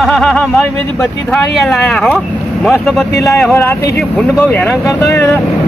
આહાહાહા, મારી બેટી બત્તી થારી લાયા હો. મસ્ત બત્તી લાયા હો. રાતે શું ફૂંડ બહુ હેરાન કરતો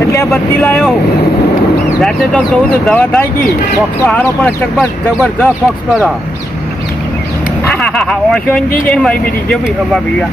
એટલે આ બત્તી લાયો હું. રાતે તો કહું તો દવા થાય ગઈ. પક્ષ તો હારો પણ જબર જબરજસ્ત પક્ષ કરો ઓશોનજી છે મારી બેટી જે ભાઈ ખબર પીવા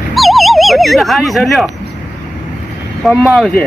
બત્તી તો હારી સલ્યો લ્યો. કોમમાં આવશે.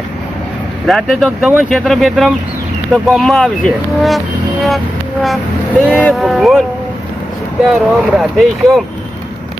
રાતે તો જવું ક્ષેત્ર બેત્રમ તો કોમમાં આવશે. એ ભગવાન. સીતારામ રાધે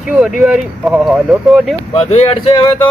શું અડીવારી ઓહો લોટો અડ્યું બધું અડશે હવે તો.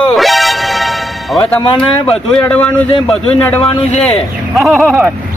હવે તમારે બધું અડવાનું છે બધું નડવાનું છે.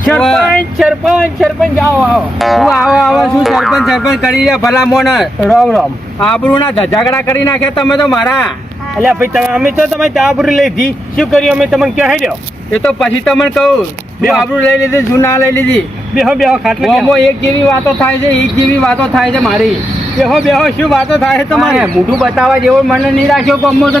સરપંચ સરપંચ સરપંચ આવો આવો. શું આવો આવો શું સરપંચ સરપંચ કરી રહ્યા ભલા મોણ રોમ રોમ. આબરૂ ના ધજાગડા કરી નાખ્યા તમે તો મારા. એટલે ભાઈ તમે અમે તો તમે તાબરી લીધી. શું કર્યું? અમે તમને કહી દો. એ તો પછી તમને કહું. શું આબરૂ લઈ લીધી જૂના લઈ લીધી. બેહો બેહો ખાટલે ઓમો એક જેવી વાતો થાય છે એક જેવી વાતો થાય છે મારી. બેહો બેહો શું વાતો થાય છે તમારે? મોઢું બતાવવા જેવો મને નહીં રાખ્યો ગમો તો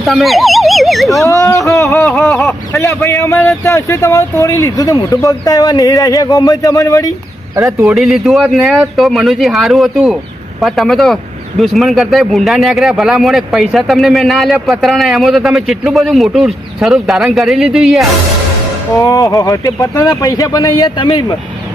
તમે. ઓહો હો હો હો. અલ્યા ભાઈ અમારે તો શું તમારું તોડી લીધું તો મોટું બગતા એવા નહીં રાખ્યા ગમે તમને વળી? અરે તોડી લીધું હોત ને તો મનુજી સારું હતું. પણ તમે તો દુશ્મન કરતા ભૂંડા નીકળ્યા ભલા મોડે પૈસા તમને મેં ના લે પતરાના એમાં તો તમે કેટલું બધું મોટું સ્વરૂપ ધારણ કરી લીધું યાર. ઓહો તે પત્રના પૈસા પણ અહીંયા તમે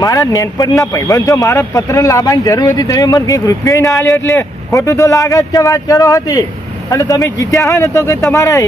મારા નેનપણના ભાઈબંધ છો મારા પત્ર લાવવાની જરૂર હતી તમે મને કંઈક રૂપિયો ના આલ્યો એટલે ખોટું તો લાગે જ છે વાત કરો હતી. અને તમે જીત્યા હોય ને તો કે તમારા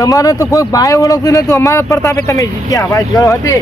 તમારો તો કોઈ બાય ઓળખતું નતું અમારા પ્રતાપે તમે જીત્યા વાત કરો હતી.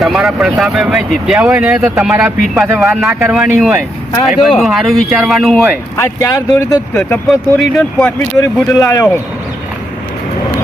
તમારા પ્રતાપે ભાઈ જીત્યા હોય ને તો તમારા પીઠ પાસે વાર ના કરવાની હોય. સારું વિચારવાનું હોય. આ ચાર દોરી તો ચપ્પલ તોરી ને પાંચમી દોરી બૂટ લાવ્યો હું.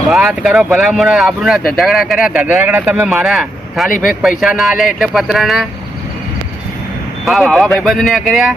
વાત કરો ભલા આપણું ઝઘડા કર્યા ઝઘડા તમે મારા ખાલી ભાઈ પૈસા ના આલ્યા એટલે પતરાના? આવા ભાઈબંધ ને કર્યા?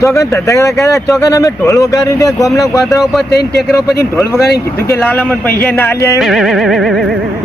ચોકન ધધકડા કર્યા ચોકન અમે ઢોલ વગાડી દે ગામના ગોદરા ઉપર જઈને ટેકરા ઉપર જઈને ઢોલ વગાડી કીધું કે લાલા મને પૈસા ના આલ્યા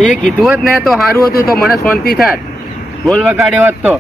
એ કીધું જ ને તો સારું હતું તો મને શાંતિ થાત. ઢોલ વગાડ્યો હોત તો.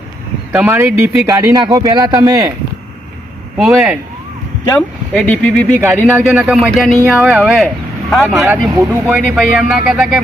તમારી ડીપી કાઢી નાખો પહેલા તમે. ઓવે કેમ? એ ડીપી બીપી કાઢી નાખજો નકર મજા નહીં આવે હવે. મારાથી મોટું કોઈ નહીં પછી એમ ના કહેતા કે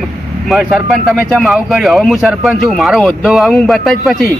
સરપંચ તમે ચમ આવું કર્યું? હવે હું સરપંચ છું મારો હોદ્દો આવું હું બતા જ પછી.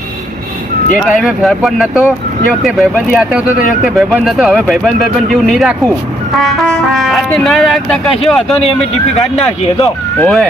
જે ટાઈમે સરપંચ નતો એ વખતે ભાઈબંધી આતો હતો એ વખતે ભાઈબંધ હતો હવે ભાઈબંધ ભાઈબંધ જેવું નહીં રાખવું આથી ના રાખતા કશો હતો ને અમે ડીપી કાઢી નાખીએ તો ઓવે.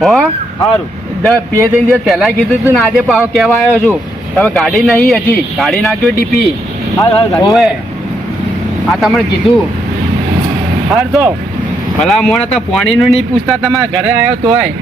હો? સારું દર બે ત્રણ દિવસ પહેલાં કીધું હતું ને આજે પાછો કહેવા આવ્યો છું. તમે ગાડી નહીં હજી ગાડી નાખ્યો ડીપી હા હા ઓવે. આ તમને કીધું. હાર તો ભલા મોડા તો પાણીનું નહીં પૂછતા તમારા ઘરે આવ્યો તોય.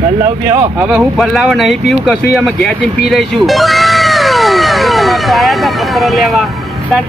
પલ્લાવ બેહો હવે હું પલ્લાવ નહીં પીવું કશું અમે ઘેર જઈને પી હતા પત્ર લેવા.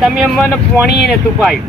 તમે મને પોણી ને તુપાયું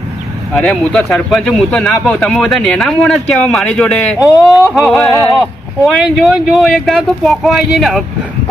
અરે હું તો સરપંચ હું તો ના પાઉં તમે બધા નેના મોણ જ કહેવા મારી જોડે. ઓહો ઓય. ઓય જો જો એકદમ તું તો પોકો આવી જઈને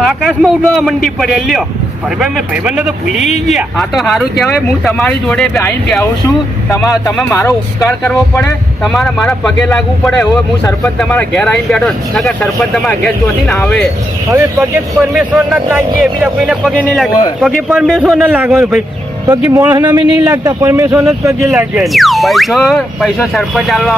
આકાશમાં ઉડવા મંડી પડે લ્યો. ભાઈબંધ મેં ભાઈબંધને તો ભૂલી ગયા. આ તો સારું કહેવાય હું તમારી જોડે આવીને બેહું છું. તમા તમે મારો ઉપકાર કરવો પડે તમારે મારા પગે લાગવું પડે. હવે હું સરપંચ તમારા ઘેર આવીને બેઠો નકર સરપંચ તમારા ઘેર ને આવે. હવે પગે પરમેશ્વર ના જ લાગીએ બીજા કોઈને પગે નહીં લાગે. પગે પરમેશ્વર ના લાગવાનું ભાઈ. પગે માણસ નામે નહીં લાગતા પરમેશ્વર જ પગે લાગ્યા પૈસો પૈસો સરપંચ આલવા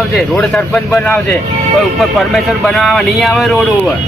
આવશે રોડ સરપંચ બનાવશે કોઈ ઉપર પરમેશ્વર બનાવવા નહીં આવે રોડ ઉપર.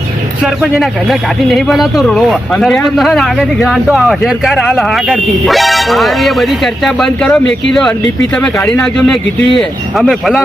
સરપંચ એના ઘરના કાઢી નહીં બનાવતો રોડો. ના આગળથી ગ્રાન્ટો આવે. સરકાર હાલ હા કરતી છે એ બધી ચર્ચા બંધ કરો મેકી દો. ડીપી તમે કાઢી નાખજો મેં કીધું એ. અમે ભલા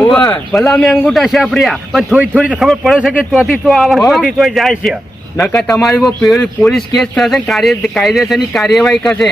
ભલા અમે અંગૂઠા સાપર્યા પણ થોડી થોડી ખબર પડે છે કે ચોથી તો આવે ચોથી તો જાય છે. નકર તમારી બહુ પોલીસ કેસ થશે ને કાર્ય કાયદેસરની કાર્યવાહી કરશે.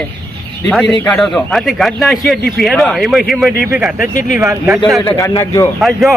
ડીપી નહીં કાઢો તો. આ તે ઘાટ નાખીએ ડીપી. હેડો. હા. એમાં એમાં ડીપી. કાઢતા કેટલી વાર હું કાઢી નાખજો. હા જો.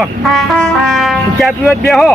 ચા પીવા બેહો.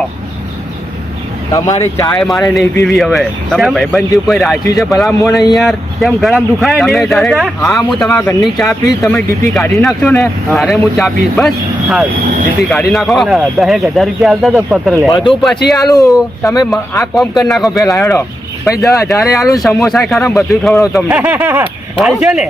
તમારી ચાય મારે નહીં પીવી હવે. તમે? ભાઈબંધી ઉપર રાખ્યું છે? ભલા મોને યાર. કેમ? ગળામાં દુખાય ને? હા હું તમારા ઘરની ચા પીશ તમે ડીપી કાઢી નાખશો ને. ત્યારે હું ચા પીશ. બસ. હાલ ડીપી કાઢી નાખો. દહેક હજાર રૂપિયા આલતા તો પત્ર લે. બધું પછી આલું. તમે આ કોમ કરી નાખો પેલા હેડો. પછી દસ હજારે આલું સમોસા ખરા બધું ખવડાવ તમને. ને.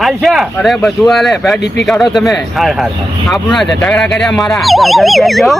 હાલશો અરે બધું હાલે. પેલા ડીપી કાઢો તમે. હાલ હાલ હાલ. આપણું ના ઝઘડા કર્યા મારા. હજાર રૂપિયા આલજો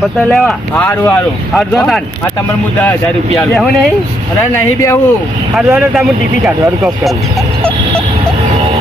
પત્ર લેવા. હારું હારું. હાર જો તાન. આ તમારે હું દસ હજાર રૂપિયા બેહું નહીં? અરે નહીં બેહું. હાર ને તમે ડીપી કાઢવાનું કોક કરું.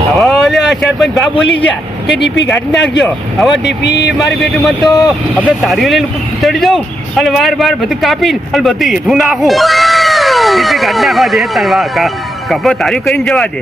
હવે ઓલે સરપંચ ભા બોલી ગયા કે ડીપી કાઢી નાખજો. હવે ડીપી મારી બેટી મને તો આપણે તારીઓ લઈને ચડી જાઉં અને વાર વાર બધું કાપીને અને બધું હેઠું નાખું. ડીપી કાઢી નાખવા દે તને વા કપો તારીઓ કરીને જવા દે.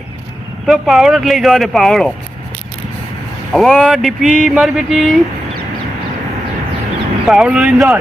તો પાવડો જ લઈ જવા દે પાવડો. હવે ડીપી મારી બેટી પાવડો લઈને જાઓ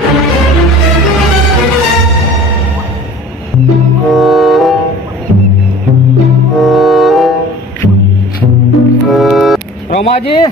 રમાજી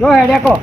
જો હેડ્યા કહો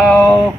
આવ.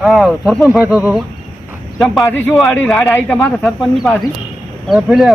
હા સરપંચ થતો હતો તમ પાછી શું આડી રાડ આવી તમારે સરપંચની પાછી? હવે પેલે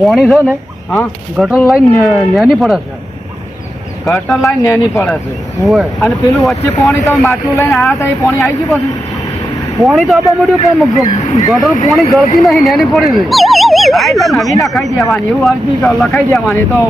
પોણી છે ને? હા? ગટર લાઈન નેની પડે છે. ગટર લાઈન નેની પડે છે. હોય અને પેલું વચ્ચે પાણી તમે માટલું લઈને આવ્યા હતા એ પાણી આવી ગયું પછી? પોણી તો આપવા મળ્યું પણ ગટર પોણી ગળતી નહીં નેની પડી રહી. હા તો નવી લખાઈ દેવાની એવું અરજી લખાઈ દેવાની તો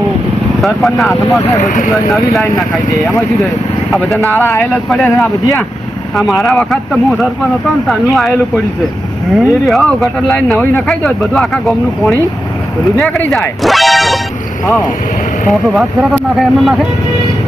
સરપંચના હાથમાં છે બધું નવી લાઈન નખાઈ દે. એમાં શું છે? આ બધા નાળા આવેલા જ પડ્યા છે આ બધી આ. મારા વખત તો હું સરપંચ હતો ને તારનું આવેલું પડ્યું છે. હમ. એ રહ્યું હો ગટર લાઈન નવી નખાઈ દો બધું આખા ગામનું પાણી બધું નીકળી જાય. હા. તો આપણે વાત કરો તો નાખે એમને નાખે?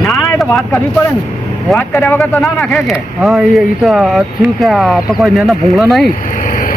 ના ના એ તો વાત કરવી પડે ને. વાત કર્યા વગર તો ના નાખે કે. હા એ તો થયું કે આ તો કોઈ નેના ભૂંગળા નહીં?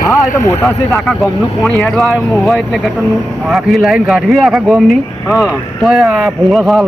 હા એ તો મોટા છે આખા ગોમનું પાણી હેડવા હોય એટલે ગટરનું. આખી લાઈન કાઢવી આખા ગોમની? હા. તો આ ભૂંગળા સાલ.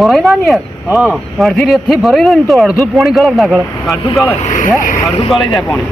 ભરાય ના ને યાર? હા. અડધી રેતથી ભરાઈ રહે ને તો અડધું પોણી ગળક ના ગળે? અડધું ગળે? હે? અડધું ગળે જાય પાણી.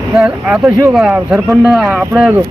આ તો શું સરપંચ આપણે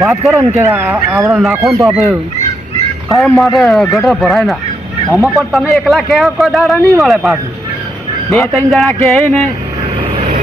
વાત કરો ને કે આપણે નાખો ને તો આપણે કાયમ માટે ગટર ભરાય ના. આમાં પણ તમે એકલા કહેવા કોઈ દાડા નહીં મળે પાછું. બે ત્રણ જણા કહે ને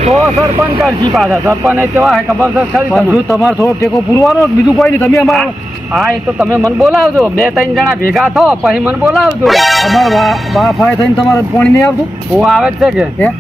તો સરપંચ કરશી પાછા. સરપંચ એ કેવા હે ખબર છે? ખરી બધું તમારે થોડો ટેકો પૂરવાનો બીજું કોઈ નહીં. તમે અમારે હા એ તો તમે મને બોલાવજો. બે ત્રણ જણા ભેગા થો પછી મને બોલાવજો. અમારે વાફાય થઈને તમારે પાણી નહીં આવતું? હું આવે જ છે કે?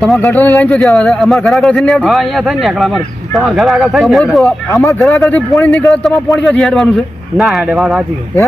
તમારા ગટરની લાઈન ચોથી આવે? છે અમારા ઘર આગળથી નહીં હા અહીંયા થઈ નીકળે અમારે. તમારા ઘર આગળ થઈ નીકળે. અમારા ઘર આગળથી પાણી નીકળે તમારે પાણી ચોથી હેડવાનું છે? ના હેડે વાત સાચી હે?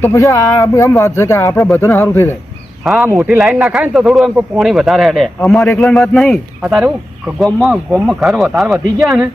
તો પછી આ એમ વાત છે કે આપણે બધાને સારું થઈ જાય. હા મોટી લાઈન નાખાય ને તો થોડું એમ પાણી વધારે હેડે. અમારે એકલાની વાત નહીં. અત્યારે એવું ગોમમાં ગોમમાં ઘર વધારે વધી ગયા ને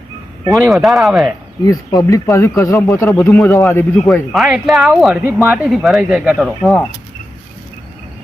પાણી વધારે આવે. એ પબ્લિક પાસે કચરો બચરો બધું માં જવા દે બીજું કોઈ હા એટલે આવું અડધી માટીથી ભરાઈ જાય ગટરો. હા.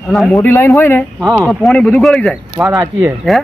અને મોટી લાઈન હોય ને. તો પાણી બધું ગળી જાય. વાત સાચી હે?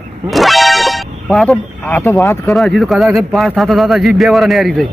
પણ આ તો આ તો વાત કરો હજી તો કદાચ પાસ થતા થતા હજી બે વાર નેરી થઈ.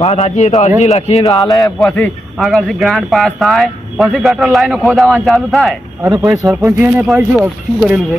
વાત સાચી તો હજી લખીને હાલે પછી આગળથી ગ્રાન્ટ પાસ થાય પછી ગટર લાઈનો ખોદાવાનું ચાલુ થાય. અને પછી સરપંચ ને પછી શું કરેલું છે?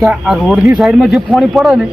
કે આ રોડની સાઈડમાં જે પાણી પડે ને.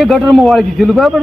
એ ગટરમાં વાળી દીધેલું બરાબર?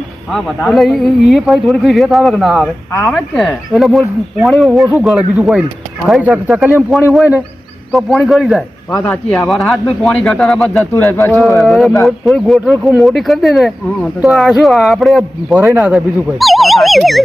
એટલે એ પછી થોડી કઈ રેત આવે કે ના આવે? આવે જ ને એટલે બોલ પાણી ઓછું ગળે બીજું કોઈ નહીં. કઈ ચક- ચકલીમાં પાણી હોય ને તો પાણી ગળી જાય. વાત સાચી આ વરસાદ બી પાણી ગટરમાં જ જતું રહે મો- થોડી ગોટર ખૂબ મોટી કરી દે ને તો આ શું આપણે ભરાઈ ના થાય બીજું કોઈ. છે.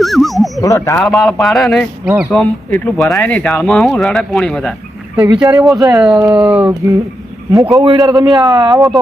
થોડો ઢાળ બાળ પાડે ને તો એટલું ભરાય નહીં. ઢાળમાં હું રડે પાણી વધારે તો વિચાર એવો છે હું કહું એ તમે આવો તો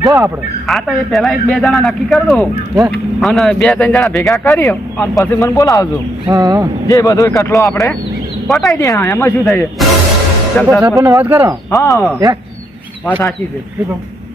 જો આપણે. આ તો એ પહેલા એક બે જણા નક્કી કરી દો. અને બે ત્રણ જણા ભેગા કરી અને પછી મને બોલાવજો. હા. હા. જે બધો કટલો આપણે પટાઈ દે હા એમાં શું થાય તો ચાલ, વાત કરો. હા. હે? વાત સાચી છે.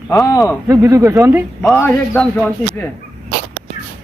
હા. શું બીજું કે શાંતિ? બસ એકદમ શાંતિ છે.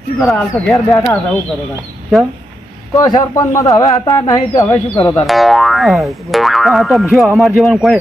શું કરો હાલ તો ઘેર બેઠા હતા શું કરો તાર. ચાલ તો સરપંચમાં તો હવે હતા નહીં તો હવે શું કરો તારા? તો શું અમારે જીવન કોઈ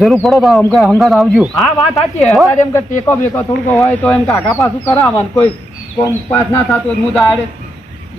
જરૂર પડો તો અમકે હંગાત આવજો. હા વાત સાચી અત્યારે એમ કે ટેકો બેકો થોડુંક હોય તો એમ કાકા પાછું કરાવવાનું. કોઈ કોમ પાસ ના થતું મુદ્દા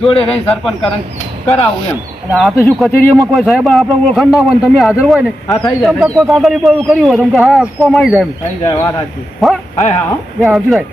જોડે રહી સરપંચ કરે કરાવું એમ. અને આ તો શું કચેરીમાં કોઈ સાહેબ આપણે ઓળખાણ ના હોય ને તમે હાજર હોય ને હા થઈ જાય કોઈ કાગળ કર્યું હોય તમે હા કોમ આવી જાય થઈ જાય વાત સાચી. હા? હા હા હો. એ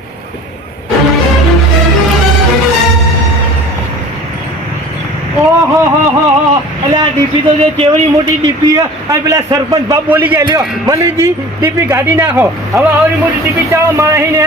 ઓહો હો હો હો એટલે આ ડીપી તો જે કેવડી મોટી ડીપી છે. આ પેલા સરપંચ બાપ બોલી ગયા લ્યો મનીજી ડીપી કાઢી નાખો. હવે આવડી મોટી ડીપી ચાવો મારે ને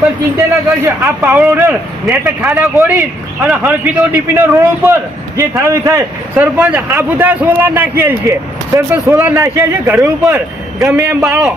પણ ચિંતા ના કરશે આ પાવડો રણ ને તો ખાડા ગોળી અને હળફી તો ડીપીનો રોડ ઉપર જે થાય થાય. સરપંચ આ બધા સોલાર નાખેલ છે. સરપંચ સોલાર નાખ્યા છે ઘર ઉપર. ગમે એમ બાળો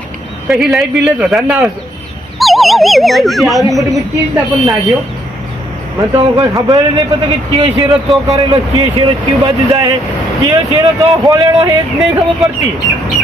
કશી લાઈટ બિલ જ વધારે ના આવશે મોટી મોટી ચીજ ના પણ નાખ્યો. મને તો કોઈ ખબર નહીં પડતી કે ચિયો શેરો તો કરેલો ચિયો શેરો ચિયો બાજુ જાય ચિયો શેરો તો ખોલેલો એ જ નહીં ખબર પડતી.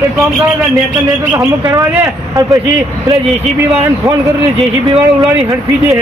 એ કામ ને, નેતા નેતા તો હમ કરવા દે. અને પછી પેલા જેસીબી વાળાને ફોન કર્યો જેસીબી વાળો ઉલાડી હડફી દે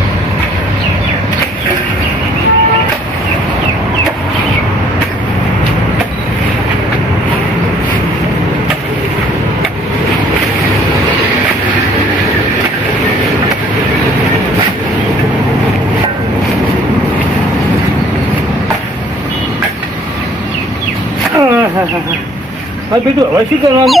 હે બેટું હવે શું કરવાનું?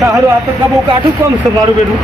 તારું આ તો બહુ કાઠું કોમ છે મારું બેટું?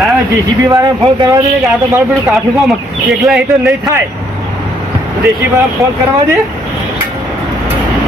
લાવે જેસીબી વાળાને ફોન કરવા દે, કે આ તો મારું બેટું કાઠું કોમ, એકલા એ તો નહીં થાય. જેસીબી વાળાને ફોન કરવા દે.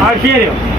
આવશે રહ્યો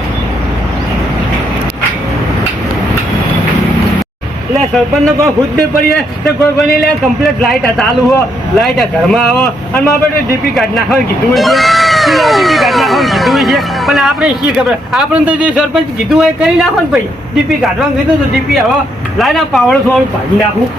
એટલે સરપંચ નો કોઈ ખુદ નહીં પડી તો કોઈ કોઈ લે કમ્પ્લીટ લાઈટ ચાલુ હો. લાઈટ ઘરમાં આવો. અને મારા બેટું ડીપી કાઢ નાખવાનું કીધું હોય છે ડીપી કાઢ નાખવાનું કીધું હોય છે પણ આપણે શી ખબર? આપણે તો જે સરપંચ કીધું હોય કરી નાખો ને ભાઈ ડીપી કાઢવાનું કીધું તો ડીપી આવો. લાઈના પાવડો થોડું કાઢી નાખું.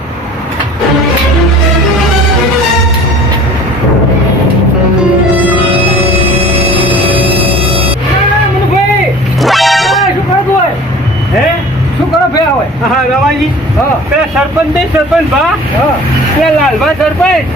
હા. પેલા સરપંચ નહીં સરપંચ ભા? હા. પેલા લાલભા સરપંચ?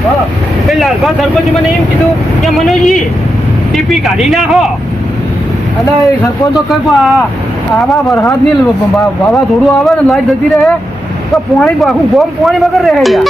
પેલા લાલભા સરપંચ મને એમ કીધું કે મનોજી ટીપી કાઢી નાખો. અને એ સરપંચ તો કઈ પણ આવા વરસાદની વાવાઝોડું આવે ને લાઈટ જતી રહે તો પાણી આખું ગોમ પાણી વગર રહે યાર.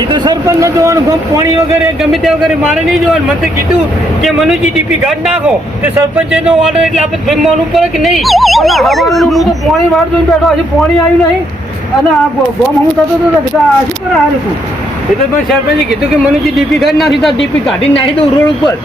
એ તો સરપંચ ન જોવાનું ગમ પાણી વગેરે ગમે તે વગેરે મારે નહીં જોવાનું. મને કીધું કે મનુજી ટીપી ગાઢ નાખો. તે સરપંચ એનો ઓર્ડર એટલે આપણે માનવું પડે કે નહીં? અલા, હું તો પાણી વાળ જોઈને બેઠો. હજી પાણી આવ્યું નહીં. અને આ ગોમ હું થતો હતો શું કરે હારે તું એ તો પણ સરપંચે કીધું કે મનુજી ડીપી ઘાટ નાખી તો ડીપી કાઢી નાખી દઉં રોડ ઉપર.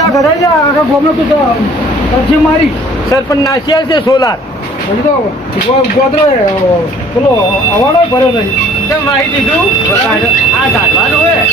ના ઘરે જા આખા ગોમને તું તો મારી. સરપંચ નાસી છે સોલાર. હજી તો ગોદરો પેલો અવાડો ભર્યો નહીં તો માહી દીધું. આ કાઢવાનું હોય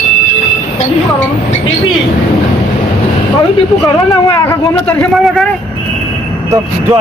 પછી શું કરવાનું ટીપી. કહ્યું ટીપું કરવા ના હોય આખા ગોમને તરસે મારવા કરે તો જો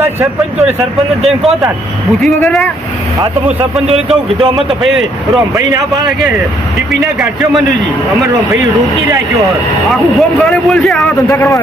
તાર સરપંચ જોડે સરપંચ જઈને કહો તાર. બુદ્ધિ વગર ના? હા તો હું સરપંચ જોડે કહું કીધું અમે તો ભાઈ રોમભાઈ ના પાડે કે ટીપી ના કાઢશો મનુજી અમે રોમભાઈ રોકી રાખ્યો આખું ગોમ ઘરે બોલ છે આવા ધંધા કરવા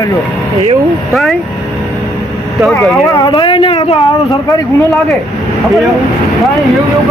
એવું? તાઈ? તો અડાય ને આ તો આ સરકારી ગુનો લાગે. એવું? એવું?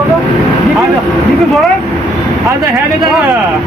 હા તો- દીકરી જોડે? હા તો હેડે તાર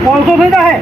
પાંચસો થઈ જાય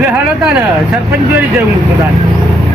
લે હેડે તાર સરપંચ જોડે જવું તો તાર.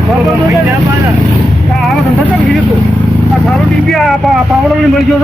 રોમભાઈ ના પાડે આવા ધંધા ચાલ ગીરી તું. આ સારો ડીપી આ પાવડો ને મળી ગયો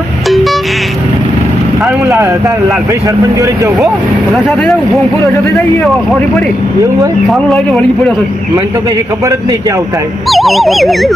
હા હું લાલભાઈ સરપંચ જોડે જવું હો. રસા થઈ જાય ગોમ રજા થઈ જાય ખોરી પડી. એવું હોય? સારું લાગે વળગી પડ્યો છે. મને તો કઈ ખબર જ નહીં કે આવું થાય.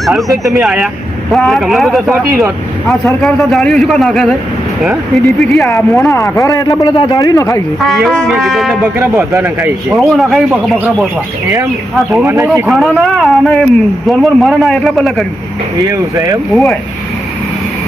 સારું કઈ તમે આયા. આ સરકાર તો જાળીઓ શું કા નાખે છે? હે? એ ડીપી થી આ મોના આખરે એટલે બધા આ જાળીઓ નખાય છે. એવું મેં કીધું એટલે બકરા બોધવા નખાય છે. બહુ નખાય બક- બકરા બોટવા એમ? આ થોડું થોડું ખાણા ના અને એમ જાનવર મરે ના એટલે બધા કર્યું. એવું છે એમ? હોય.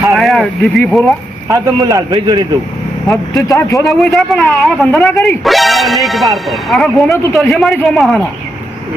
હા આયા ડીપી ફોરવા. હા તો હું લાલભાઈ જોડે જઉં. હા, તે તા જોતા હોય થાય પણ આવા ધંધા ના કરી. આ બાર તો આખા ગોમે તું તરશે મારી ચોમાહાના.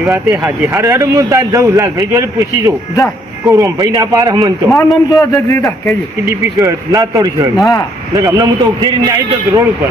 એ વાત એ હાજી હારે હારે હું તાર જઉં. લાલભાઈ જોડે પૂછી જઉં. જા. કહું રોમભાઈ ના પાર હમન તો. મારું નામ તો જગદીતા કહેજે. કે ડીપી ના તોડી છે હા. એટલે હમણાં હું તો ઉખેરીને આવી તો રોડ ઉપર.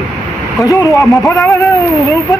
કશું મફત આવે છે રોડ ઉપર?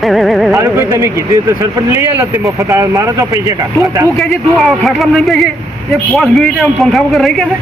હારું કોઈ તમે કીધું તો સરપંચ લઈ આલો તે મફત આવે મારા તો પૈસા તું કાઢવા તું કેજે તું આ ખાટલામાં નહીં બેસી. એ પાંચ મિનિટ આમ પંખા વગર રહી ગયા છે?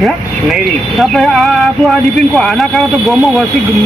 હે? નહીં રહી. તાપે આ તું આ દીપીન કો આના કારણે તો ગોમાં વસ્તી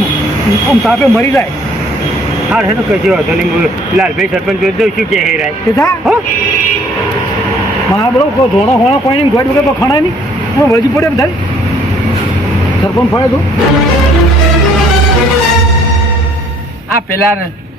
આમ તાપે મરી જાય. હા હે તો કશી વાંધો નહીં. લાલભાઈ સરપંચ જોઈ દઉં શું કે હે રાય તે હો. મારા આ કોઈ ધોણો હોણો કોઈ નહીં ગોળ વગર તો ખણાય નહીં. હું વળજી પડે બધા સરપંચ ફળે તું. આ પેલા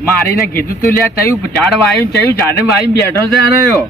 મારીને કીધું તું લે તયું ઝાડ વાયું ચયું ઝાડ વાયું, બેઠો છે યો.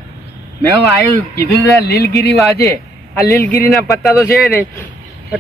મેં વાયું, કીધું લીલગીરી વાજે. આ લીલગીરીના પત્તા તો છે નહીં.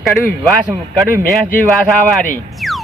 કડવી વાસ, કડવી મેસ જેવી વાસ આવારી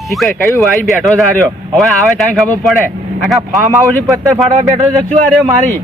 શીખર, કયું વાઈ બેઠો છે આર્યો હવે આવે તને ખબર પડે. આખા ફાર્મ હાઉસ પથ્થર ફાડવા બેઠો છે શું રહ્યો મારી?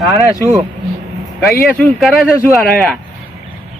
તારે શું? કહીએ શું? કરે છે શું આર્યા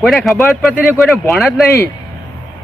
કોઈને ખબર જ પડતી નહીં, કોઈને ભણ જ નહીં.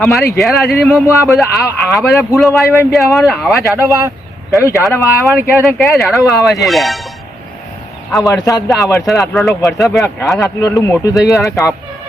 આ મારી ગેરહાજરીમાં હું આ બધા આ બધા ફૂલો વાવી વાવી બે અમારું આવા ઝાડો વાવ કયું ઝાડો વાવવાનું? કહે છે કયા ઝાડો વાવે છે રે? આ વરસાદ આ વરસાદ આટલો આટલો વરસાદ ઘાસ આટલું આટલું મોટું થઈ ગયું અને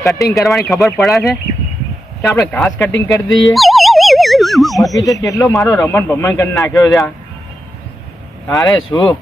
કટિંગ કરવાની ખબર પડે છે? કે આપણે ઘાસ કટિંગ કરી દઈએ? બગીચો કેટલો મારો રમણ ભમણ કરી નાખ્યો છે તારે શું?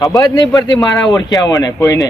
ખબર જ નહીં પડતી મારા ઓળખ્યાઓને કોઈને.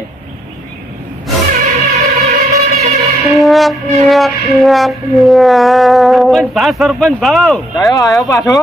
સરપંચ ભા સરપંચ ભાવ. કયો આવ્યો પાછો?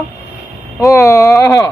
ઓહો.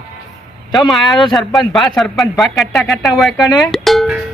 ચમ આયા તો સરપંચ ભા સરપંચ ભા કટ્ટા કટ્ટા હોય કને?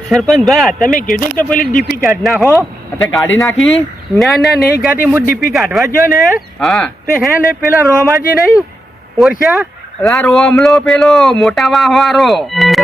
સરપંચ ભા તમે કીધું કે પેલી ડીપી કાઢ નાખો અત્યારે ગાડી નાખી? ના ના નહીં કાઢી હું ડીપી કાઢવા ગયો ને. હા. તે હે ને પેલા રોમાજી નહીં? ઓરછા અલા રોમલો પેલો મોટા વાહવારો.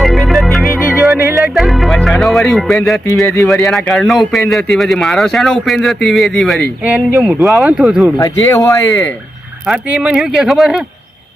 ઉપેન્દ્ર ત્રિવેદી જેવો નહીં લાગતા? શેનો વરી ઉપેન્દ્ર ત્રિવેદી વરી? એના ઘરનો ઉપેન્દ્ર ત્રિવેદી. મારો શેનો ઉપેન્દ્ર ત્રિવેદી વરી? એને જો મોઢું આવે ને થોડું થોડું. જે હોય એ. હા તે મને શું કે ખબર હે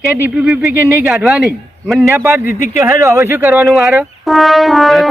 કે ડીપી બીપી કે નહીં કાઢવાની મને ના પાડ દીધી કે હેડો હવે શું કરવાનું મારે?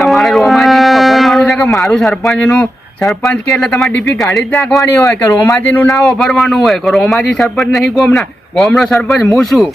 તમારે રોમાજી સરપંચ છે કે મારું સરપંચનું સરપંચ કે એટલે તમારે ડીપી ગાડી જ નાખવાની હોય કે રોમાજીનું ના વાપરવાનું હોય? કે રોમાજી સરપંચ નહીં ગોમના? ગોમનો સરપંચ હું છું?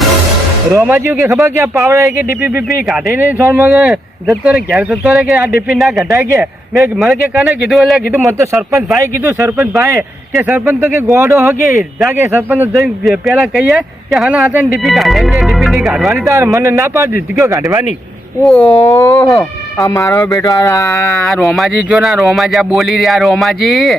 રોમાજી કે ખબર કે પાવડા કે ડીપી બીપી કાઢી નહીં મગે? જતો રે ઘેર જતો રે કે આ ડીપી ના કઢાય કે? મેં મને કે કને કીધું? એટલે કીધું, મને તો સરપંચ ભાઈ કીધું સરપંચ ભાઈ કે સરપંચ તો કે ગોડો હકે જા કે સરપંચ જઈને પેલા કહીએ કે હા હાથે ડીપી કાઢે ડીપી નહીં કાઢવાની તાર. મને ના પાડી દીધી કાઢવાની. ઓહો, આ મારો બેટો, આ રોમાજી જો ના રોમાજી, આ બોલી રહ્યા રોમાજી.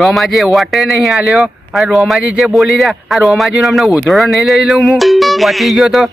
રોમાજી, વોટે નહીં આલ્યો આ રોમાજી જે બોલી રહ્યા, આ રોમાજીનો અમને ઉધડો નહીં લઈ લઉં હું. પહોંચી ગયો તો.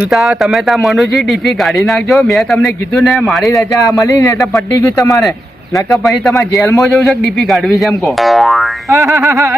તું તા, તમે તા મનુજી, ડીપી કાઢી નાખજો. મેં તમને કીધું ને, મારી રજા મળી ને એટલે પટી ગયું તમારે. નકર પછી તમારે જેલમાં જવું છે ડીપી કાઢવી છે એમ કહો.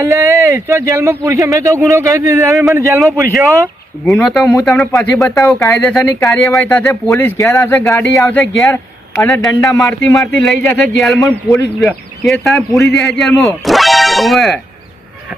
એટલે એ ચો જેલમાં પૂરશે? મેં તો ગુનો કરી દીધો. તમે મને જેલમાં પૂરશો ગુનો તો હું તમને પછી બતાવું. કાયદેસરની કાર્યવાહી થશે, પોલીસ ઘેર આવશે, ગાડી આવશે ઘેર અને દંડા મારતી મારતી લઈ જશે જેલમાં પોલીસ, કેસ થાય પૂરી દે જેલમાં. ઓવે.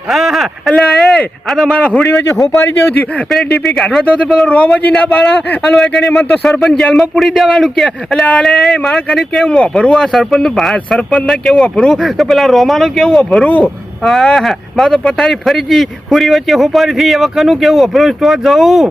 હા હા એટલે એ આ તો મારા હોડી વચ્ચે હોપારી જેવું થયું. પેલે ડીપી કાઢવા તો પેલો રોમજી ના પાડા. અને એ કણી મને તો સરપંચ જેલમાં પૂરી દેવાનું કે. એટલે અલે મારા કણી કેવું વાપરવું આ સરપંચનું સરપંચના કેવું વાપરવું કે પેલા રોમાનું કેવું વાપરવું હા હા મારે તો પથારી ફરીથી ખુરી વચ્ચે હોપારી થઈ એ વખતનું કેવું વાપરવું તો જવું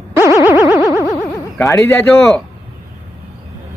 કાઢી દેજો.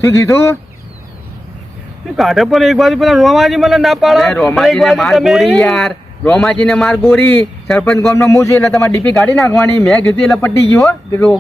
શું કીધું? કાઢે પણ એક બાજુ પેલા રોમાજી મને ના પાડે. રોમાજી માર યાર. રોમાજીને માર ગોરી સરપંચ ગામનો હું છું એટલે તમારે ડીપી કાઢી નાખવાની. મેં કીધું એટલે પટી ગયો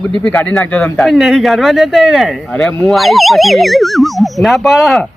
કે ડીપી કાઢી નાખજો તમ તાર. નહીં કાઢવા દેતા ને અરે હું આવીશ પછી. ના પાડ.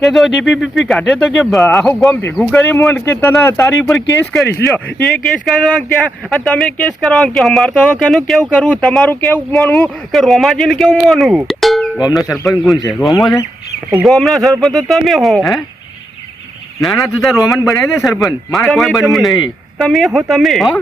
કે જો ડીપી બીપી કાઢે તો કે આખું ગામ ભેગું કરી હું કે તને તારી ઉપર કેસ કરીશ. લ્યો એ કેસ કરવા કે તમે કેસ કરવા કે અમારે તો કેનું કેવું કરવું? તમારું કેવું માનવું કે રોમાજીને કેવું માનવું? ગામનો સરપંચ કોણ છે? રોમો છે? ગામના સરપંચ તો તમે હો. હે? ના ના તું તાર રોમન બનાવી દે સરપંચ. મારે કોઈ બનવું નહીં. તમે હો તમે. હો?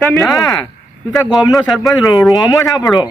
તમે ના તું તાર ગામનો સરપંચ રોમો છે આપણો.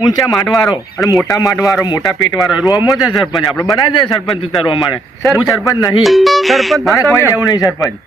ઊંચા માટવારો અને મોટા માટવારો મોટા પેટવારો રોમો છે સરપંચ આપણો. બનાવી દે સરપંચ તું તાર રોમાને. હું સરપંચ નહીં. સરપંચ મારે કોઈ લેવું નહીં સરપંચ.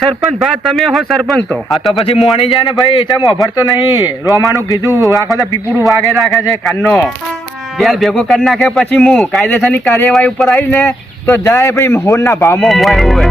સરપંચ ભા તમે હો સરપંચ તો. આ તો પછી મોણી જાય ને ભાઈ ચમ ઓફરતો નહીં. રોમાનું કીધું આખો તો પીપુડું વાગે રાખે છે કાનનો. જેલ ભેગો કરી નાખે પછી હું કાયદેસરની કાર્યવાહી ઉપર આવી ને તો જાય ભાઈ હોનના ભાવમાં મોય હોય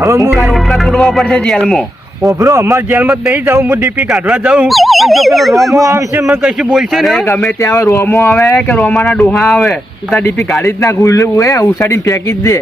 હવે હું રોટલા તોડવા પડશે જેલમાં. ઓભરો અમારે જેલમાં નહીં જાઉં હું ડીપી કાઢવા જાઉં. જો પેલો રોમો આવશે મને કશું બોલશે ને ગમે ત્યાં રોમો આવે કે રોમાના ડોહા આવે તો તાર ડીપી કાઢી જ ના ગુલવું હે ઉછાડીને ફેંકી જ દે.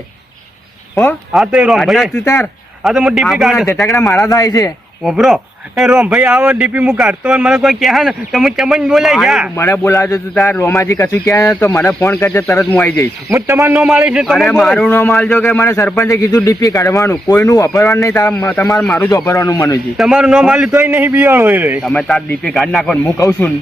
હો? હા તો એ રોમ ભાઈ. તું તાર. હા તો હું ડીપી આપણા ઝટકડા મારા થાય છે. ઓભરો એ રોમ ભાઈ આવો ડીપી હું કાઢતો મને કોઈ કહે ને તો હું ચમન બોલાય છે મને બોલાવજો તું તાર રોમાજી કશું કહે ને તો મને ફોન કરજે તરત હું આવી જઈશ. હું તમારું નો મારીશ ને તમે મારું નો માલજો કે મને સરપંચે કીધું ડીપી કાઢવાનું. કોઈનું વાપરવાનું નહીં તારા તમારે મારું જ વાપરવાનું મનુજી. તમારું નો માલી તોય નહીં બિયાણ હોય. તમે તાર ડીપી કાઢી નાખો ને હું કહું છું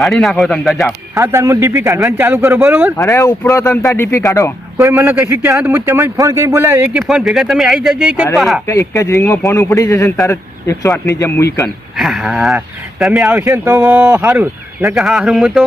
કાઢી નાખો તમે જાઓ. હા તાર હું ડીપી કાઢવાનું ચાલુ કરો બરોબર? અરે ઉપડો તમે તાર ડીપી કાઢો. કોઈ મને કશું કે હું તમને ફોન કઈ બોલાવે એક ફોન ભેગા તમે આવી જજો એક જ એક- જ રિંગમાં ફોન ઉપડી જશે ને તરત એકસો આઠની જેમ મુઈકન હા તમે આવશે ને તો સારું નકર હારું હું તો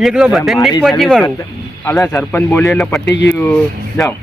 એકલો બધા નહીં પહોંચી વળું અરે સરપંચ બોલ્યો એટલે પટી ગયું. જાઓ.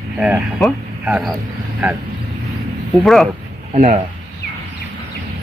હા. ઉપડો. અને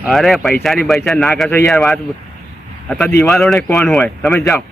અરે પૈસાની પૈસા ના કરશો યાર વાત અત્યારે દિવાલો ને કોણ હોય? તમે જાઓ.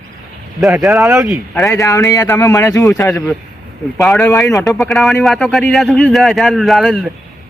દસ હજાર આલો કી અરે જાવ ને યાર તમે મને શું છે પાવડર વાળી નોટો પકડાવવાની વાતો કરી રહ્યા છો શું? દસ હજાર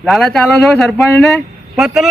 લાલા ચાલો છો સરપંચ ને પત્ર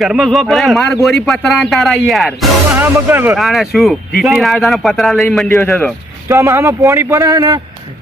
ઘરમાં સો અરે માર ગોરી પતરા તારા યાર. હા મગર તાણે શું? જીતીને આવ્યો તાનો પતરા લઈને મંડ્યો છે તો. તો આમાં પોણી પડે ને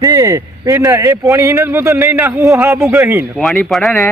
તે એ પોણી હિને જ હું તો નહીં નાખવું હાબુ ગહીન. પાણી પડે ને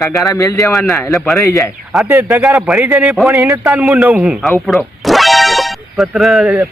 તગારા મેલ દેવાના એટલે ભરાઈ જાય. આ તે તગારા ભરી જાય ને એ પોણી હિને તાન હું નવ હું. આ ઉપડો. પત્ર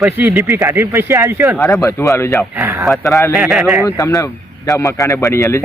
પછી ડીપી કાઢી પછી આવશો ને. અરે બધું આલું જાઓ. પતરા લઈ આલું તમને જાઓ મકાને બની આલું.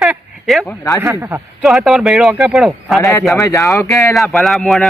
એમ? રાજી. તો હા તમારે બૈડો ઓકે પડો અરે તમે જાઓ કે એલા ભલા મોણ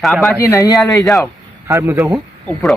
શાબાશી નહીં આલો ઈ જાઓ. હાલ હું જાઉં ઉપડો.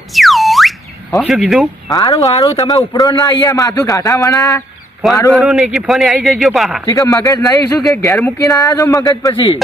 શું કીધું? હારું હારું તમે ઉપડો ના અહીંયા માથું ઘાટા વણા. ફોન કરું ને કે ફોને આવી જજો પાહા. ઠીક મગજ નહીં શું કે ઘેર મૂકીને આવ્યા છો મગજ પછી?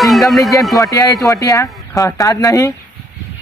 સિંગમની જેમ ચોટિયા એ ચોટિયા. હસતા જ નહીં.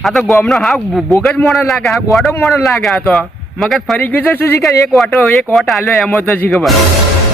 આ તો ગોમનો હા બોગજ મોડો લાગે હા ગોડો મોણો લાગે આ તો. મગજ ફરી ગયું છે શું શીખર એક ઓટો, એક ઓટ હાલ્યો એમાં તો શી ખબર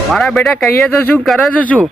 મારા બેટા કહીએ તો શું, કરે છે શું?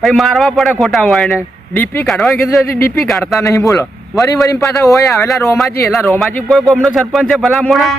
પછી મારવા પડે ખોટા હોય ને ડીપી કાઢવાનું કીધું ડીપી કાઢતા નહીં, બોલો. વરી વરી પાછા હોય આવે એટલે રોમાજી, એલા રોમાજી કોઈ ગોમનો સરપંચ છે ભલા મોણા?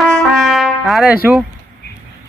અરે શું?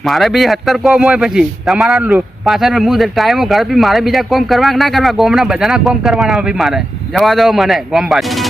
મારે બી હત્તર કોમ હોય પછી. તમારા પાછળ હું ટાઈમો ઘર મારે બીજા કોમ કરવા ના કરવા? ગોમના બધાના કોમ કરવાના હોય મારે. જવા દો મને, ગોમ બાજુ.